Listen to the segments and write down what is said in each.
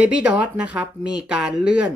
Baby Dot นะครับ มีการเลื่อน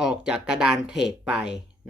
ออกจากกระดานเทรดไป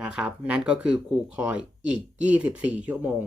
นะครับ นั่นก็คือคูคอยอีก 24 ชั่วโมง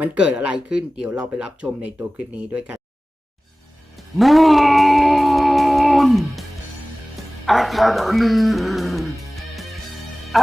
มันเกิดอะไรขึ้นเดี๋ยวเราไปรับชมในตัวคลิปนี้ด้วยกัน Moon Academy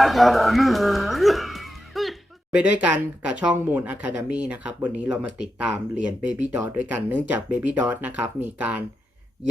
Academy ไปด้วยกันกับช่อง Moon Academy นะครับ วันนี้เรามาติดตามเหรียญ Baby Dot ด้วยกัน เนื่องจาก Baby Dot นะครับ มีการ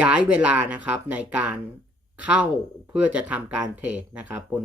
ย้ายเวลานะครับในการเข้าเพื่อจะทำการเทรดนะครับบน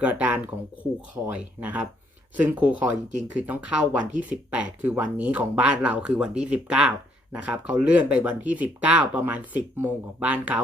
กระดานของคูคอยนะครับ ซึ่งคูคอยจริงๆ คือต้องเข้าวันที่ 18 คือวันนี้ของบ้านเราคือวันที่ 19นะครับเขาเลื่อนไปวันที่ 19 ประมาณ 10 โมงของบ้านเขา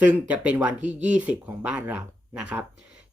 ซึ่งจะเป็นวันที่ 20 ของบ้านเรานะครับ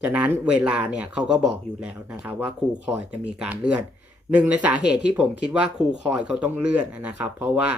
จากนั้นเวลาเนี่ยเขาก็บอกอยู่แล้วนะครับว่าคูคอยจะมีการเลื่อนหนึ่งในสาเหตุที่ผมคิดว่าคูคอยเขาต้องเลื่อนนะครับ เพราะว่า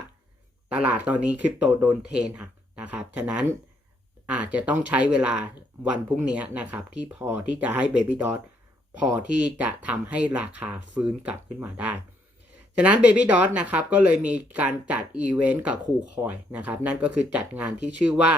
ตลาดตอนนี้คริปโตโดนเทนหักนะครับ ฉะนั้นอาจจะต้องใช้เวลาวันพรุ่งนี้นะครับ ที่พอที่จะให้ Baby Dot พอที่จะทำให้ราคาฟื้นกลับขึ้นมาได้ ฉะนั้น Baby Dot นะครับก็เลยมีการจัดอีเวนต์กับคูคอยนะครับ นั่นก็คือจัดงานที่ชื่อว่า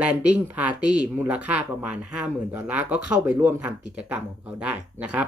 Landing Party มูลค่าประมาณ 50,000 ดอลลาร์ก็เข้าไปร่วมทำกิจกรรมของเขาได้นะครับ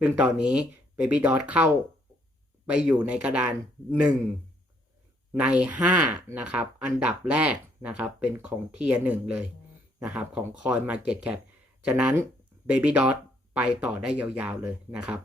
ซึ่งตอนนี้ Baby Dot เข้าไปอยู่ในกระดาน 1 ใน 5 นะครับ อันดับแรกนะครับ เป็นของเทียร์หนึ่งเลยนะครับ ของ Coin Market Cap ฉะนั้น Baby Dot ไปต่อได้ยาวๆเลยนะครับ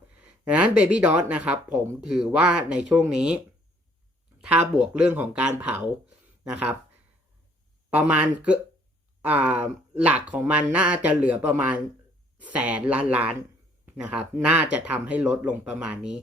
ดังนั้น Baby Dot นะครับผมถือว่าในช่วงนี้ ถ้าบวกเรื่องของการเผานะครับ ประมาณเกอ่าหลักของมันน่าจะเหลือประมาณแสนล้านล้านนะครับ น่าจะทำให้ลดลงประมาณนี้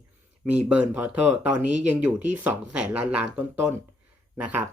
มีเบิร์นพอร์เทอร์ตอนนี้ยังอยู่ที่สองแสนล้านล้านต้นๆนะครับ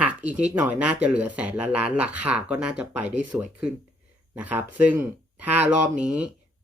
หักอีกนิดหน่อยน่าจะเหลือแสนล้านล้านราคาก็น่าจะไปได้สวยขึ้นนะครับ ซึ่งถ้ารอบนี้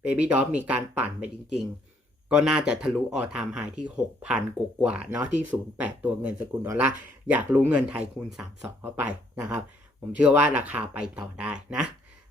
Baby d o t มีการปั่นไปจริง ๆ ก็น่าจะทะลุออทามไฮที่ 6,000กกว่าเนาะที่ 08 ตัวเงินสกุลดอลลาร์อยากรู้เงินไทยคูณ 32 เข้าไปนะครับ ผมเชื่อว่าราคาไปต่อได้นะ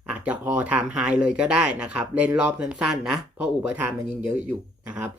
อาจจะออทามไฮเลยก็ได้นะครับ เล่นรอบสั้นๆนะ เพราะอุปทานมันยังเยอะอยู่นะครับ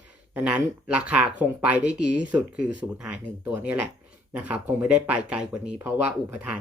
ดังนั้นราคาคงไปได้ดีที่สุดคือศูนย์หายหนึ่งตัวนี่แหละนะครับคงไม่ได้ไปไกลกว่านี้ เพราะว่าอุปทาน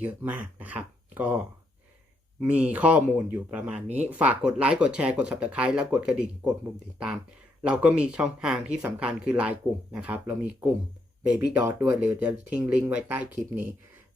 เยอะมากนะครับ ก็มีข้อมูลอยู่ประมาณนี้ ฝากกดไลค์กดแชร์กด subscribe แล้วกดกระดิ่งกดมุมติดตาม เราก็มีช่องทางที่สำคัญคือไลน์กลุ่มนะครับ เรามีกลุ่ม Baby Dot ด้วยเดี๋ยวจะทิ้งลิงก์ไว้ใต้คลิปนี้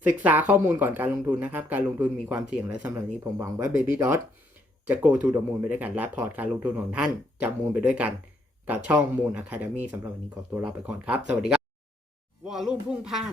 ศึกษาข้อมูลก่อนการลงทุนนะครับ การลงทุนมีความเสี่ยงและสำหรับนี้ผมหวังว่า Baby Dot จะ go to the moon ไปด้วยกันและพอร์ตการลงทุนของท่านจะมูนไปด้วยกัน กับช่อง Moon Academy สำหรับวันนี้ขอตัวลาไปก่อนครับ สวัสดีครับ วอลลุ่มพุ่งพ่าน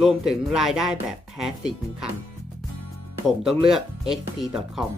รวมถึงรายได้แบบ passive income ผมต้องเลือก xp.com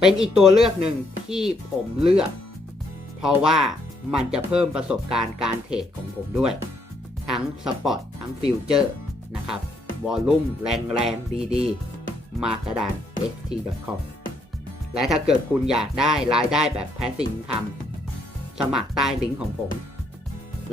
เป็นอีกตัวเลือกหนึ่งที่ผมเลือก เพราะว่ามันจะเพิ่มประสบการณ์การเทรดของผมด้วย ทั้งสปอตทั้งฟิวเจอร์นะครับวอลลุ่มแรงแรงดีๆ มากระดาน xt.com และถ้าเกิดคุณอยากได้รายได้แบบ passive income สมัครใต้ลิงก์ของผม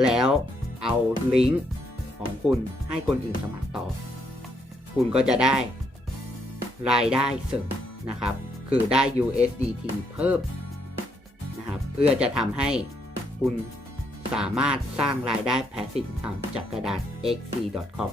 แล้วเอาลิงก์ของคุณให้คนอื่นสมัครต่อ คุณก็จะได้รายได้เสริมนะครับ คือได้ USDT เพิ่มนะครับ เพื่อจะทำให้คุณสามารถสร้างรายได้ passive income จากกระดาษ xc.com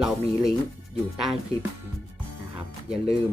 เรามีลิงก์อยู่ใต้คลิปนี้นะครับ อย่าลืม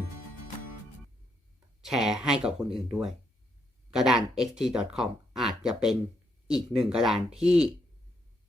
แชร์ให้กับคนอื่นด้วย กระดาน xt.com อาจจะเป็นอีกหนึ่งกระดานที่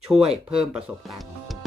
ช่วยเพิ่มประสบการณ์ของคุณ